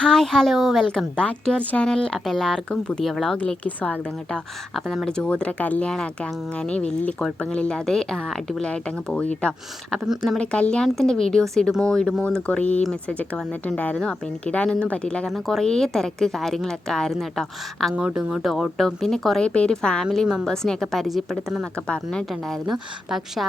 Hi hello welcome back to your channel അപ്പോൾ എല്ലാവർക്കും പുതിയ വ്ളോഗിലേക്ക് സ്വാഗതം കേട്ടോ. അപ്പോൾ നമ്മുടെ ജ്യോതിര കല്യാണമൊക്കെ അങ്ങനെ വലിയ കുഴപ്പങ്ങളില്ലാതെ അടിപൊളിയായിട്ട് അങ്ങ് പോയി കേട്ടോ. അപ്പം നമ്മുടെ കല്യാണത്തിന്റെ വീഡിയോസ് ഇടുമോ ഇടുമോ എന്ന് കുറേ മെസ്സേജൊക്കെ വന്നിട്ടുണ്ടായിരുന്നു. അപ്പോൾ എനിക്ക് ഇടാനൊന്നും പറ്റിയില്ല. കാരണം കുറേ തിരക്ക് കാര്യങ്ങളൊക്കെ ആയിരുന്നു കേട്ടോ. അങ്ങോട്ടും ഇങ്ങോട്ടും ഓട്ടവും പിന്നെ കുറേ പേര് ഫാമിലി മെമ്പേഴ്സിനെയൊക്കെ പരിചയപ്പെടുത്തണം എന്നൊക്കെ പറഞ്ഞിട്ടുണ്ടായിരുന്നു. പക്ഷേ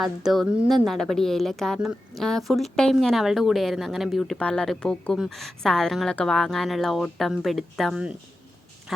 അതൊന്നും നടപടിയായില്ല. കാരണം ഫുൾ ടൈം ഞാൻ അവളുടെ കൂടെയായിരുന്നു. അങ്ങനെ ബ്യൂട്ടി പാർലറിൽ പോക്കും സാധനങ്ങളൊക്കെ വാങ്ങാനുള്ള ഓട്ടം പിടുത്തം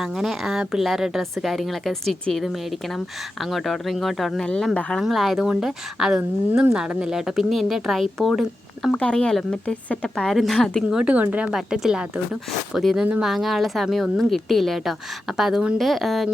അങ്ങനെ പിള്ളേരുടെ ഡ്രസ്സ് കാര്യങ്ങളൊക്കെ സ്റ്റിച്ച് ചെയ്ത് മേടിക്കണം അങ്ങോട്ട് ഓടണം എല്ലാം ബഹളങ്ങളായതുകൊണ്ട് അതൊന്നും നടന്നില്ല കേട്ടോ. പിന്നെ എന്റെ ട്രൈപ്പോഡ് നമുക്കറിയാലോ മറ്റേ സെറ്റപ്പ് ആയിരുന്നു. അതിങ്ങോട്ട് കൊണ്ടുവരാൻ പറ്റത്തില്ലാത്തതുകൊണ്ടും പുതിയതൊന്നും വാങ്ങാനുള്ള സമയം ഒന്നും കിട്ടിയില്ല കേട്ടോ. അപ്പോൾ അതുകൊണ്ട്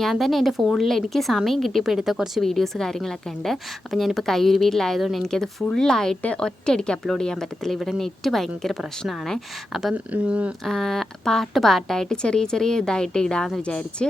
ഞാൻ തന്നെ എന്റെ ഫോണിൽ എനിക്ക് സമയം കിട്ടിയപ്പോൾ എടുത്ത കുറച്ച് വീഡിയോസ് കാര്യങ്ങളൊക്കെ ഉണ്ട്. അപ്പോൾ ഞാനിപ്പോൾ കയ്യൂർ വീട്ടിലായതുകൊണ്ട് എനിക്കത് ഫുള്ളായിട്ട് ഒറ്റയടിക്ക് അപ്ലോഡ് ചെയ്യാൻ പറ്റത്തില്ല. ഇവിടെ നെറ്റ് ഭയങ്കര പ്രശ്നമാണ്. അപ്പം പാട്ട് പാട്ടായിട്ട് ചെറിയ ചെറിയ ഇതായിട്ട് ഇടാമെന്ന് വിചാരിച്ച്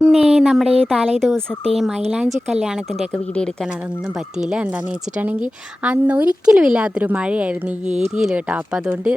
പിന്നെ നമ്മുടെ തലേ ദിവസത്തെ മൈലാഞ്ചി കല്യാണത്തിന്റെയൊക്കെ വീഡിയോ എടുക്കാൻ അതൊന്നും പറ്റിയില്ല. എന്താണെന്ന് വെച്ചിട്ടുണ്ടെങ്കിൽ അന്ന് ഒരിക്കലും ഇല്ലാത്തൊരു മഴയായിരുന്നു ഈ ഏരിയയിൽ കേട്ടോ. അപ്പോൾ അതുകൊണ്ട്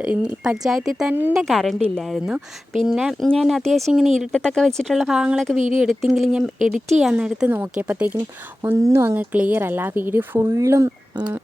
പഞ്ചായത്തിൽ തന്നെ കറണ്ട് ഇല്ലായിരുന്നു. പിന്നെ ഞാൻ അത്യാവശ്യം ഇങ്ങനെ ഇരുട്ടത്തൊക്കെ വെച്ചിട്ടുള്ള ഭാഗങ്ങളൊക്കെ വീഡിയോ എടുത്തെങ്കിലും ഞാൻ എഡിറ്റ് ചെയ്യാൻ നേരത്ത് നോക്കിയപ്പോഴത്തേക്കിനും ഒന്നും അങ്ങ് ക്ലിയർ അല്ല. ആ വീഡിയോ ഫുള്ളും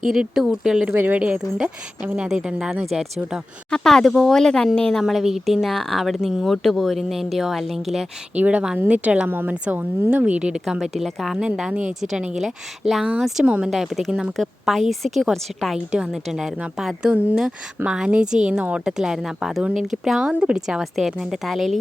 ഇരുട്ട് കൂട്ടിയുള്ളൊരു പരിപാടി ആയതുകൊണ്ട് ഞാൻ പിന്നെ അത് ഇടണ്ടെന്ന് വിചാരിച്ചു കേട്ടോ. അപ്പോൾ അതുപോലെ തന്നെ നമ്മളെ വീട്ടിൽ നിന്ന് അവിടെ നിന്ന് ഇങ്ങോട്ട് പോരുന്നതിന്റെയോ അല്ലെങ്കിൽ ഇവിടെ വന്നിട്ടുള്ള മൊമെന്റ്സോ ഒന്നും വീഡിയോ എടുക്കാൻ പറ്റില്ല. കാരണം എന്താണെന്ന് ചോദിച്ചിട്ടുണ്ടെങ്കിൽ ലാസ്റ്റ് മൊമെന്റ് ആയപ്പോഴത്തേക്കും നമുക്ക് പൈസയ്ക്ക് കുറച്ച് ടൈറ്റ് വന്നിട്ടുണ്ടായിരുന്നു. അപ്പോൾ അതൊന്ന് മാനേജ് ചെയ്യുന്ന ഓട്ടത്തിലായിരുന്നു. അപ്പോൾ അതുകൊണ്ട് എനിക്ക് പ്രാന്ത് പിടിച്ച അവസ്ഥയായിരുന്നു. എന്റെ തലയിൽ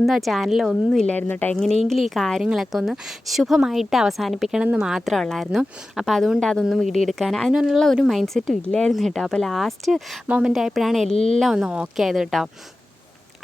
നിന്നോ ചാനലോ ഒന്നും ഇല്ലായിരുന്നു കേട്ടോ. എങ്ങനെയെങ്കിലും ഈ കാര്യങ്ങളൊക്കെ ഒന്ന് ശുഭമായിട്ട് അവസാനിപ്പിക്കണം എന്ന് മാത്രമുള്ളായിരുന്നു അപ്പോൾ അതുകൊണ്ട് അതൊന്നും വീഡിയോ എടുക്കാൻ അതിനുള്ള ഒരു മൈൻഡ് സെറ്റും ഇല്ലായിരുന്നു കേട്ടോ. അപ്പോൾ ലാസ്റ്റ് മൊമെന്റ് ആയപ്പോഴാണ് എല്ലാം ഒന്ന് ഓക്കെ ആയത് കേട്ടോ.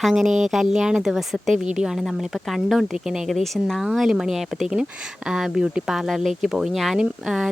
അങ്ങനെ കല്യാണ ദിവസത്തെ വീഡിയോ ആണ് നമ്മളിപ്പോൾ കണ്ടുകൊണ്ടിരിക്കുന്നത് ഏകദേശം നാല് മണിയായപ്പോഴത്തേക്കിനും ബ്യൂട്ടി പാർലറിലേക്ക് പോയി. ഞാനും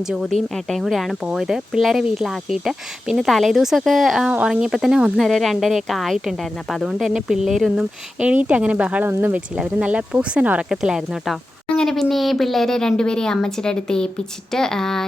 ജ്യോതിയും ഏട്ടയും കൂടെയാണ് പോയത്. പിള്ളേരെ വീട്ടിലാക്കിയിട്ട് പിന്നെ തലേദിവസമൊക്കെ ഉറങ്ങിയപ്പോൾ തന്നെ ഒന്നര രണ്ടരയൊക്കെ ആയിട്ടുണ്ടായിരുന്നു. അപ്പോൾ അതുകൊണ്ട് തന്നെ പിള്ളേരൊന്നും എണീറ്റ് അങ്ങനെ ബഹളമൊന്നും വെച്ചില്ല. അവർ നല്ല പൂസൻ ഉറക്കത്തിലായിരുന്നു കേട്ടോ. അങ്ങനെ പിന്നെ പിള്ളേരെ രണ്ടുപേരെയും അമ്മച്ചിയുടെ അടുത്ത് ഏൽപ്പിച്ചിട്ട്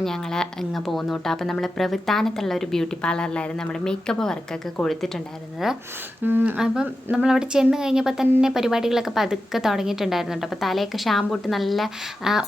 ഞങ്ങൾ ഇങ്ങ് പോകുന്നു കേട്ടോ. അപ്പോൾ നമ്മൾ പ്രവൃത്താനത്തുള്ള ഒരു ബ്യൂട്ടി പാർലറിലായിരുന്നു നമ്മുടെ മേക്കപ്പ് വർക്കൊക്കെ കൊടുത്തിട്ടുണ്ടായിരുന്നത്. അപ്പം നമ്മളവിടെ ചെന്ന് കഴിഞ്ഞപ്പോൾ തന്നെ പരിപാടികളൊക്കെ പതുക്കെ തുടങ്ങിയിട്ടുണ്ടായിരുന്നു കേട്ടോ. അപ്പോൾ തലയൊക്കെ ഷാമ്പൂ ഇട്ട് നല്ല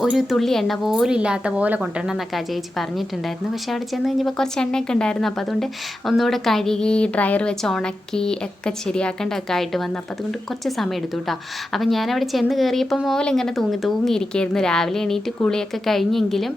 ഒരു തുള്ളി എണ്ണ പോലും ഇല്ലാത്ത പോലെ കൊണ്ടുവരണം എന്നൊക്കെ ആ ചേച്ചി പറഞ്ഞിട്ടുണ്ടായിരുന്നു. പക്ഷേ അവിടെ ചെന്ന് കഴിഞ്ഞപ്പോൾ കുറച്ച് എണ്ണയൊക്കെ ഉണ്ടായിരുന്നു. അപ്പോൾ അതുകൊണ്ട് ഒന്നുകൂടെ കഴുകി ഡ്രയർ വെച്ച് ഉണക്കി ഒക്കെ ശരിയാക്കേണ്ടതൊക്കെ ആയിട്ട് വന്നു. അപ്പോൾ അതുകൊണ്ട് കുറച്ച് സമയം എടുത്തു കേട്ടോ. അപ്പം ഞാനവിടെ ചെന്ന് കയറിയപ്പോൾ മോലിങ്ങനെ തൂങ്ങി തൂങ്ങി തൂങ്ങിയിരിക്കുകയായിരുന്നു രാവിലെ എണീറ്റ് കുളിയൊക്കെ കഴിഞ്ഞെങ്കിലും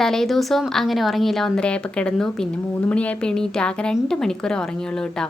തലേ തലേദിവസവും അങ്ങനെ ഉറങ്ങിയില്ല. ഒന്നരയായപ്പോൾ കിടന്നു. പിന്നെ മൂന്ന് മണിയായപ്പോൾ എണീറ്റ് ആകെ രണ്ട് മണിക്കൂർ ഉറങ്ങിയുള്ളൂ കേട്ടോ.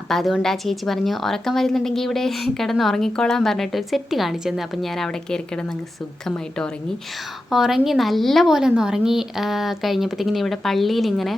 അപ്പോൾ അതുകൊണ്ട് ആ ചേച്ചി പറഞ്ഞു ഉറക്കം വരുന്നുണ്ടെങ്കിൽ ഇവിടെ കിടന്ന് ഉറങ്ങിക്കോളാൻ പറഞ്ഞിട്ട് ഒരു സെറ്റ് കാണിച്ചു തന്നു. അപ്പം ഞാൻ അവിടെ കയറി കിടന്ന് അങ്ങ് സുഖമായിട്ട് ഉറങ്ങി. ഉറങ്ങി നല്ല പോലെ ഒന്ന് ഉറങ്ങി കഴിഞ്ഞപ്പോഴത്തേക്കിനും ഇവിടെ പള്ളിയിൽ ഇങ്ങനെ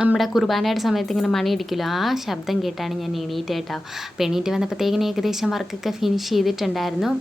നമ്മുടെ കുർബാനയുടെ സമയത്ത് ഇങ്ങനെ മണി അടിക്കില്ല ആ ശബ്ദം കേട്ടാണ് ഞാൻ എണീറ്റ് കേട്ടോ. അപ്പോൾ എണീറ്റ് വന്നപ്പോഴത്തേക്കിനും ഏകദേശം വർക്കൊക്കെ ഫിനിഷ് ചെയ്തിട്ടുണ്ടായിരുന്നു.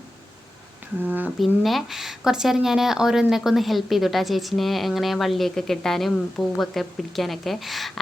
പിന്നെ കുറച്ച് നേരം ഞാൻ ഓരോന്നിനൊക്കെ ഒന്ന് ഹെൽപ്പ് ചെയ്തു കേട്ടോ ആ ചേച്ചിനെ ഇങ്ങനെ വള്ളിയൊക്കെ കെട്ടാനും പൂവൊക്കെ പിടിക്കാനൊക്കെ.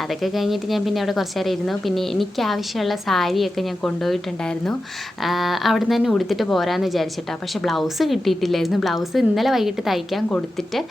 അതൊക്കെ കഴിഞ്ഞിട്ട് ഞാൻ പിന്നെ അവിടെ കുറച്ച് നേരം ഇരുന്നു. പിന്നെ എനിക്ക് ആവശ്യമുള്ള സാരിയൊക്കെ ഞാൻ കൊണ്ടുപോയിട്ടുണ്ടായിരുന്നു. അവിടെ നിന്ന് തന്നെ ഉടുത്തിട്ട് പോരാന്ന് വിചാരിച്ചിട്ടാ. പക്ഷേ ബ്ലൗസ് കിട്ടിയിട്ടില്ലായിരുന്നു. ബ്ലൗസ് ഇന്നലെ വൈകിട്ട് തയ്ക്കാൻ കൊടുത്തിട്ട്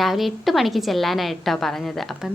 രാവിലെ എട്ട് മണിക്ക് ചെല്ലാനായിട്ടോ പറഞ്ഞത്. അപ്പം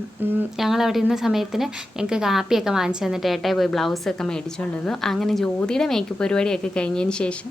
ഞങ്ങൾ അവിടെ ഇരുന്ന സമയത്തിന് ഞങ്ങൾക്ക് കാപ്പിയൊക്കെ വാങ്ങിച്ചു തന്നിട്ട് ഏട്ടായി പോയി ബ്ലൗസൊക്കെ മേടിച്ചുകൊണ്ട് വന്നു. അങ്ങനെ ജ്യോതിയുടെ മേക്കപ്പ് പരിപാടിയൊക്കെ കഴിഞ്ഞതിന് ശേഷം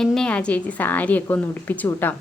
എന്നെ ആ ചേച്ചി സാരിയൊക്കെ ഒന്ന് ഉടുപ്പിച്ചു കൂട്ടാം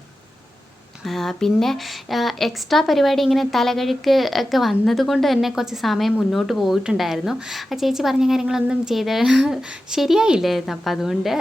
പിന്നെ എക്സ്ട്രാ പരിപാടി ഇങ്ങനെ തലകഴുക്ക് ഒക്കെ വന്നതുകൊണ്ട് തന്നെ കുറച്ച് സമയം മുന്നോട്ട് പോയിട്ടുണ്ടായിരുന്നു. ആ ചേച്ചി പറഞ്ഞ കാര്യങ്ങളൊന്നും ചെയ്ത് ശരിയായില്ലായിരുന്നു. അപ്പം അതുകൊണ്ട്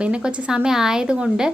പിന്നെ കുറച്ച് സമയം ആയതുകൊണ്ട്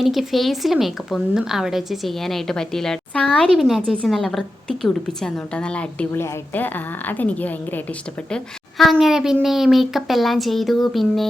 എനിക്ക് ഫേസിൽ മേക്കപ്പ് ഒന്നും അവിടെ വെച്ച് ചെയ്യാനായിട്ട് പറ്റിയില്ല. സാരി പിന്നെ ആ ചേച്ചി നല്ല വൃത്തിക്ക് ഉടുപ്പിച്ച് തന്നു കേട്ടോ നല്ല അടിപൊളിയായിട്ട്. അതെനിക്ക് ഭയങ്കരമായിട്ട് ഇഷ്ടപ്പെട്ടു. അങ്ങനെ പിന്നെ മേക്കപ്പ് എല്ലാം ചെയ്തു. പിന്നെ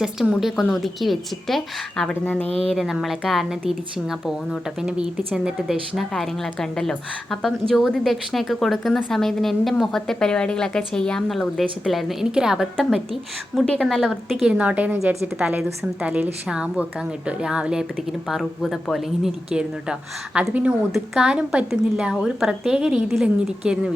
ജസ്റ്റ് മുടിയൊക്കെ ഒന്ന് ഒതുക്കി വെച്ചിട്ട് അവിടുന്ന് നേരെ നമ്മൾ കാരണം തിരിച്ചിങ്ങ പോകുന്നു കേട്ടോ. പിന്നെ വീട്ടിൽ ചെന്നിട്ട് ദക്ഷിണ കാര്യങ്ങളൊക്കെ ഉണ്ടല്ലോ. അപ്പം ജ്യോതി ദക്ഷിണയൊക്കെ കൊടുക്കുന്ന സമയത്തിന് എന്റെ മുഖത്തെ പരിപാടികളൊക്കെ ചെയ്യാം എന്നുള്ള ഉദ്ദേശത്തിലായിരുന്നു. എനിക്കൊരു അബദ്ധം പറ്റി. മുടിയൊക്കെ നല്ല വൃത്തിക്ക് ഇരുന്നോട്ടെ എന്ന് വിചാരിച്ചിട്ട് തലേദിവസം തലയിൽ ഷാമ്പു വെക്കാൻ കിട്ടും രാവിലെ ആയപ്പോഴത്തേക്കിനും പറുപൂത പോലെ ഇങ്ങനെ ഇരിക്കുകയായിരുന്നു കേട്ടോ. അത് പിന്നെ ഒതുക്കാനും പറ്റുന്നില്ല. ഒരു പ്രത്യേക രീതിയിൽ ഇങ്ങനെ ഇരിക്കുകയായിരുന്നു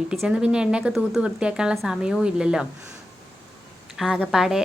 വീട്ടിൽ ചെന്ന് പിന്നെ എണ്ണയൊക്കെ തൂത്ത് വൃത്തിയാക്കാനുള്ള സമയവും ഇല്ലല്ലോ. ആകെപ്പാടെ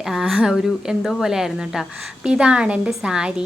ഒരു എന്തോ പോലെ ആയിരുന്നു കേട്ടോ അപ്പോൾ ഇതാണ് എന്റെ സാരി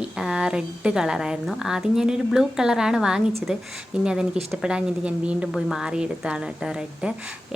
റെഡ് കളറായിരുന്നു. ആദ്യം ഞാനൊരു ബ്ലൂ കളറാണ് വാങ്ങിച്ചത്. പിന്നെ അതെനിക്ക് ഇഷ്ടപ്പെടാഞ്ഞിട്ട് ഞാൻ വീണ്ടും പോയി മാറിയെടുത്താണ് കേട്ടോ റെഡ്.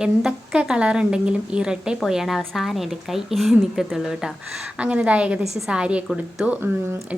എന്തൊക്കെ കളർ ഉണ്ടെങ്കിലും ഈ റെഡേ പോയാണ് അവസാനം എന്റെ കൈ നിൽക്കത്തുള്ളൂ കേട്ടോ അങ്ങനെ ഇതാ ഏകദേശം സാരിയെ കൊടുത്തു.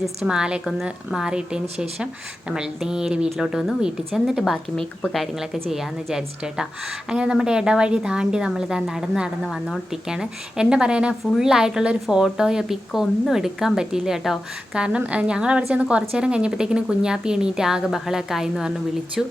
ജസ്റ്റ് മാലയൊക്കെ ഒന്ന് മാറിയിട്ടതിന് ശേഷം നമ്മൾ നേരെ വീട്ടിലോട്ട് വന്നു. വീട്ടിൽ ചെന്നിട്ട് ബാക്കി മേക്കപ്പ് കാര്യങ്ങളൊക്കെ ചെയ്യാമെന്ന് വിചാരിച്ചിട്ട് കേട്ടോ അങ്ങനെ നമ്മുടെ ഇടവഴി താണ്ടി നമ്മളിതാ നടന്ന് നടന്ന് വന്നുകൊണ്ടിരിക്കുകയാണ് എന്നെ പറയാൻ ഫുള്ളായിട്ടുള്ളൊരു ഫോട്ടോയോ പിക്കോ ഒന്നും എടുക്കാൻ പറ്റിയില്ല കേട്ടോ. കാരണം ഞങ്ങൾ അവിടെ ചെന്ന് കുറച്ച് നേരം കഴിഞ്ഞപ്പോഴത്തേക്കിനും കുഞ്ഞാപ്പി എണീറ്റ് ആകെ ബഹളമൊക്കെ ആയെന്ന് പറഞ്ഞ് വിളിച്ചു.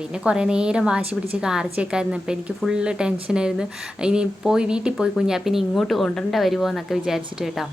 പിന്നെ കുറേ നേരം വാശി പിടിച്ച് കാറിച്ചേക്കായിരുന്നു അപ്പോൾ എനിക്ക് ഫുള്ള് ടെൻഷനായിരുന്നു ഇനി പോയി വീട്ടിൽ പോയി കുഞ്ഞാപ്പിനെ ഇങ്ങോട്ട് കൊണ്ടുവരേണ്ട വരുമോ എന്നൊക്കെ വിചാരിച്ചിട്ട് കേട്ടോ.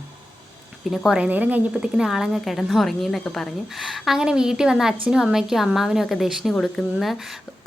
പിന്നെ കുറേ നേരം കഴിഞ്ഞപ്പോഴത്തേക്കിന് ആളങ്ങ് കിടന്നുറങ്ങി എന്നൊക്കെ പറഞ്ഞ്. അങ്ങനെ വീട്ടിൽ വന്ന അച്ഛനും അമ്മയ്ക്കും അമ്മാവിനും ഒക്കെ ദക്ഷിണ കൊടുക്കുന്ന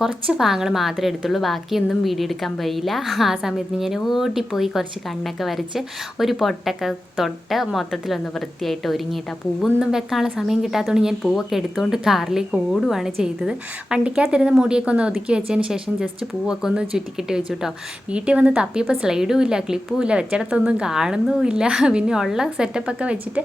കുറച്ച് ഭാഗങ്ങൾ മാത്രമേ എടുത്തുള്ളൂ. ബാക്കിയൊന്നും വീഡിയോ എടുക്കാൻ പോയില്ല ആ സമയത്ത് ഞാൻ ഓടിപ്പോയി കുറച്ച് കണ്ണൊക്കെ വരച്ച് ഒരു പൊട്ടൊക്കെ തൊട്ട് മൊത്തത്തിലൊന്ന് വൃത്തിയായിട്ട് ഒരുങ്ങിയിട്ട് ആ പൂവൊന്നും വെക്കാനുള്ള സമയം കിട്ടാത്തതുകൊണ്ട് ഞാൻ പൂവൊക്കെ എടുത്തുകൊണ്ട് കാറിലേക്ക് ഓടുകയാണ് ചെയ്തത്. വണ്ടിക്കകത്തിരുന്ന് മുടിയൊക്കെ ഒന്ന് ഒതുക്കി വെച്ചതിന് ശേഷം ജസ്റ്റ് പൂവൊക്കെ ഒന്ന് ചുറ്റിക്കെട്ടി വെച്ചു കേട്ടോ വീട്ടിൽ വന്ന് തപ്പിയപ്പോൾ സ്ലൈഡും ഇല്ല ക്ലിപ്പും ഇല്ല വെച്ചിടത്തൊന്നും കാണുന്നുമില്ല പിന്നെ ഉള്ള സെറ്റപ്പൊക്കെ വെച്ചിട്ട്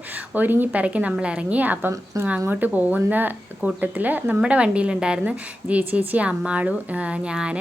ഒരുങ്ങി പിറക്കി നമ്മൾ ഇറങ്ങി. അപ്പം അങ്ങോട്ട് പോകുന്ന കൂട്ടത്തിൽ നമ്മുടെ വണ്ടിയിലുണ്ടായിരുന്നു ജി ചേച്ചി അമ്മാളു ഞാൻ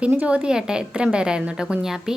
പിന്നെ ജ്യോതി ചേട്ടൻ ഇത്രയും പേരായിരുന്നു കേട്ടോ കുഞ്ഞാപ്പി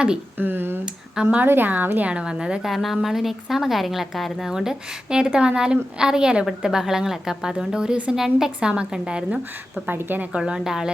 അബി. അമ്മാളു രാവിലെയാണ് വന്നത്. കാരണം അമ്മാളുവിന് എക്സാം കാര്യങ്ങളൊക്കെ ആയിരുന്നു. അതുകൊണ്ട് നേരത്തെ വന്നാലും അറിയാലോ ഇവിടുത്തെ ബഹളങ്ങളൊക്കെ. അപ്പോൾ അതുകൊണ്ട് ഒരു ദിവസം രണ്ട് എക്സാമൊക്കെ ഉണ്ടായിരുന്നു. അപ്പോൾ പഠിക്കാനൊക്കെ ഉള്ളതുകൊണ്ട് ആൾ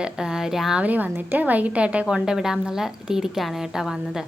രാവിലെ വന്നിട്ട് വൈകിട്ടേട്ടെ കൊണ്ടുവിടാം എന്നുള്ള രീതിക്കാണ് കേട്ടോ വന്നത്.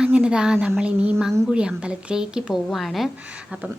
അങ്ങനെ ദാ ഇനി മങ്കുഴി അമ്പലത്തിലേക്ക് പോവുകയാണ് അപ്പം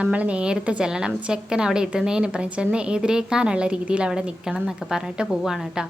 നമ്മൾ നേരത്തെ ചെല്ലണം. ചെക്കൻ അവിടെ എത്തുന്നതിന് പറഞ്ഞ് ചെന്ന് എതിരേക്കാനുള്ള രീതിയിൽ അവിടെ നിൽക്കണം എന്നൊക്കെ പറഞ്ഞിട്ട് പോവുകയാണ് കേട്ടോ.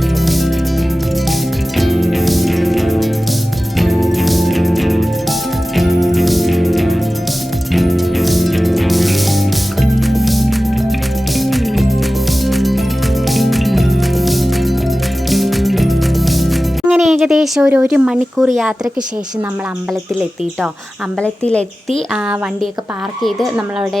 ഏകദേശം ഒരു ഒരു മണിക്കൂർ യാത്രയ്ക്ക് ശേഷം നമ്മൾ അമ്പലത്തിലെത്തി കേട്ടോ അമ്പലത്തിലെത്തി വണ്ടിയൊക്കെ പാർക്ക് ചെയ്ത് നമ്മളവിടെ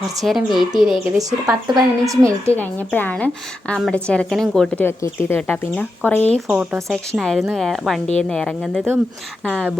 കുറച്ച് നേരം വെയിറ്റ് ചെയ്ത് ഏകദേശം ഒരു പത്ത് പതിനഞ്ച് മിനിറ്റ് കഴിഞ്ഞപ്പോഴാണ് നമ്മുടെ ചെറുക്കനും കൂട്ടരും ഒക്കെ എത്തിയത് കേട്ടോ. പിന്നെ കുറേ ഫോട്ടോ സെക്ഷനായിരുന്നു വണ്ടിയിൽ നിന്ന് ഇറങ്ങുന്നതും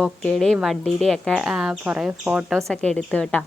ബൊക്കയുടെയും വണ്ടിയുടെയും ഒക്കെ കുറേ ഫോട്ടോസൊക്കെ എടുത്തു കേട്ടോ.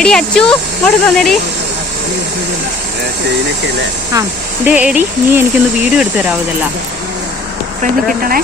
എടി അച്ചു ഇങ്ങോട്ട് തന്നെടി ആ ഡേ എടി നീ എനിക്കൊന്ന് വീഡിയോ എടുത്തു തരാവോ ഇതെല്ലാം. ഫ്രണ്ട് കിട്ടണേ?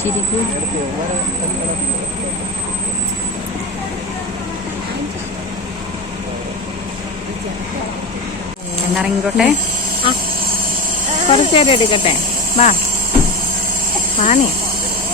ചിരിക്കൂ. എന്നിറങ്ങിക്കോട്ടെ കുറച്ച് നേരം എടുക്കട്ടെ. വാ.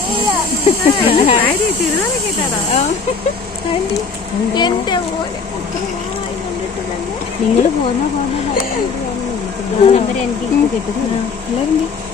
വാണേ നിങ്ങൾ പോകുന്ന നമ്പർ എനിക്ക്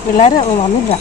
പിള്ളേര് വന്നില്ല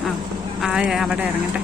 ആ. ആ അവിടെ ഇറങ്ങട്ടെ.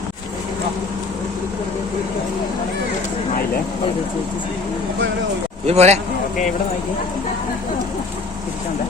ഇതുപോലെ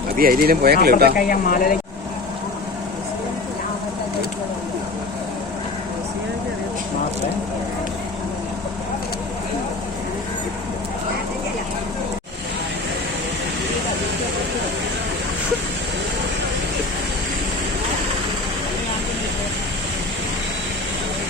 പോരെ അതിലും പോയാക്കളി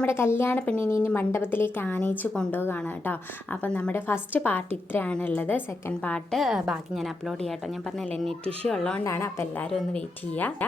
നമ്മുടെ കല്യാണ പെണ്ണിനെ ഇനി മണ്ഡപത്തിലേക്ക് ആനയിച്ച് കൊണ്ടുപോവുകയാണ് കേട്ടോ. അപ്പം നമ്മുടെ ഫസ്റ്റ് പാർട്ട് ഇത്രയാണ് ഉള്ളത് സെക്കൻഡ് പാർട്ട് ബാക്കി ഞാൻ അപ്ലോഡ് ചെയ്യാം കേട്ടോ. ഞാൻ പറഞ്ഞല്ലേ നെറ്റ് ഇഷ്യൂ ഉള്ളതുകൊണ്ടാണ് അപ്പോൾ എല്ലാവരും ഒന്ന് വെയിറ്റ് ചെയ്യുക